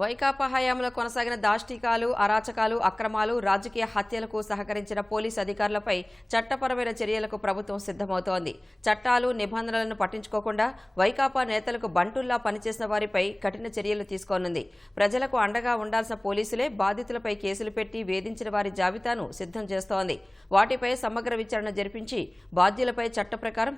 వైకాపా హయాంలో కొనసాగిన దాష్టికాలు అరాచకాలు అక్రమాలు రాజకీయ హత్యలకు సహకరించిన పోలీసు అధికారులపై చట్టపరమైన చర్యలకు ప్రభుత్వం సిద్ధమవుతోంది. చట్టాలు నిబంధనలను పట్టించుకోకుండా వైకాపా నేతలకు బంటుల్లా పనిచేసిన వారిపై కఠిన చర్యలు తీసుకోనుంది. ప్రజలకు అండగా ఉండాల్సిన పోలీసులే బాధితులపై కేసులు పెట్టి వేధించిన వారి జాబితాను సిద్ధం చేస్తోంది. వాటిపై సమగ్ర విచారణ జరిపించి బాధ్యులపై చట్ట ప్రకారం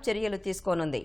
చర్యలు తీసుకోనుంది.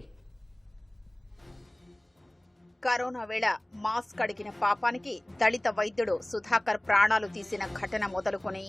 కరోనా వేళ మాస్క్ అడిగిన పాపానికి దళిత వైద్యుడు సుధాకర్ ప్రాణాలు తీసిన ఘటన మొదలుకొని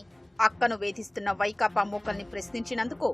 అక్కను వేధిస్తున్న వైకాపా మూకల్ని ప్రశ్నించినందుకు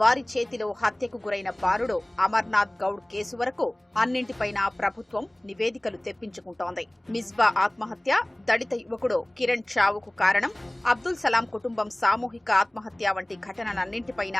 వారి చేతిలో హత్యకు గురైన బాలుడు అమర్నాథ్ గౌడ్ కేసు వరకు అన్నింటిపైన ప్రభుత్వం నివేదికలు తెప్పించుకుంటోంది. మిస్బా ఆత్మహత్య దళిత యువకుడు కిరణ్ చావుకు కారణం అబ్దుల్ సలాం కుటుంబం సామూహిక ఆత్మహత్య వంటి ఘటనలన్నింటిపైన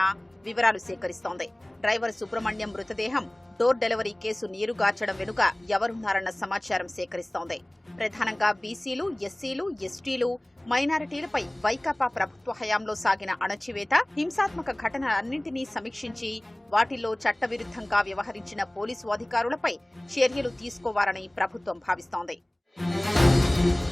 వివరాలు సేకరిస్తోంది. డ్రైవర్ సుబ్రహ్మణ్యం మృతదేహం డోర్ డెలివరీ కేసు నీరుగార్చడం వెనుక ఎవరున్నారన్న సమాచారం సేకరిస్తోంది. ప్రధానంగా బీసీలు ఎస్సీలు ఎస్టీలు మైనారిటీలపై వైకాపా ప్రభుత్వ హయాంలో సాగిన అణచివేత హింసాత్మక ఘటనలన్నింటినీ సమీక్షించి వాటిల్లో చట్టవిరుద్ధంగా వ్యవహరించిన పోలీసు అధికారులపై చర్యలు తీసుకోవాలని ప్రభుత్వం భావిస్తోంది.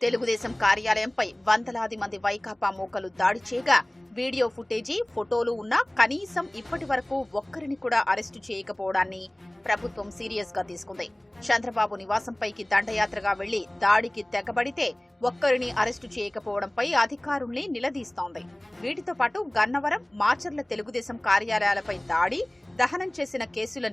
తెలుగుదేశం కార్యాలయంపై వందలాది మంది వైకాపా మూకలు దాడి చేయగా వీడియో ఫుటేజీ ఫోటోలు ఉన్నా కనీసం ఇప్పటి వరకు ఒక్కరిని కూడా అరెస్టు చేయకపోవడాన్ని ప్రభుత్వం సీరియస్గా తీసుకుంది. చంద్రబాబు నివాసంపైకి దండయాత్రగా వెళ్ళి దాడికి తెగబడితే ఒక్కరిని అరెస్టు చేయకపోవడంపై అధికారుల్ని నిలదీస్తోంది. వీటితో పాటు గన్నవరం మాచర్ల తెలుగుదేశం కార్యాలయాలపై దాడి దహనం చేసిన కేసుల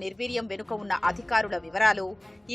నిర్వీర్యం వెనుక ఉన్న అధికారుల వివరాలు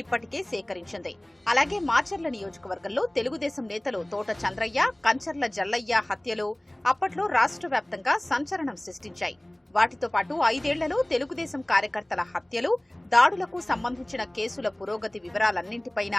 ఇప్పటికే సేకరించింది. అలాగే మాచర్ల నియోజకవర్గంలో తెలుగుదేశం నేతలు తోట చంద్రయ్య కంచర్ల జల్లయ్య హత్యలు అప్పట్లో రాష్ట్ర వ్యాప్తంగా సంచలనం సృష్టించాయి. వాటితో పాటు ఐదేళ్ళలో తెలుగుదేశం కార్యకర్తల హత్యలు దాడులకు సంబంధించిన కేసుల పురోగతి వివరాలన్నింటిపైన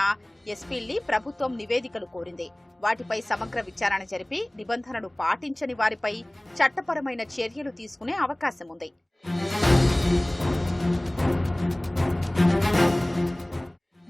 ఎస్పీల్ని ప్రభుత్వం నివేదికలు కోరింది. వాటిపై సమగ్ర విచారణ జరిపి నిబంధనలు పాటించని వారిపై చట్టపరమైన చర్యలు తీసుకునే అవకాశం ఉంది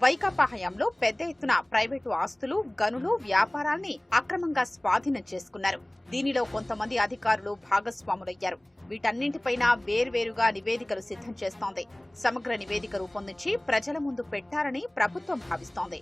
వైకాపా హయాంలో పెద్ద ఎత్తున ప్రైవేటు ఆస్తులు గనులు వ్యాపారాల్ని అక్రమంగా స్వాధీనం చేసుకున్నారు. దీనిలో కొంతమంది అధికారులు భాగస్వాములయ్యారు. వీటన్నింటిపైన వేర్వేరుగా నివేదికలు సిద్ధం చేస్తోంది. సమగ్ర నివేదిక రూపొందించి ప్రజల ముందు పెట్టారని ప్రభుత్వం భావిస్తోంది.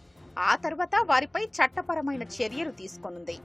ఆ తర్వాత వారిపై చట్టపరమైన చర్యలు తీసుకోనుంది.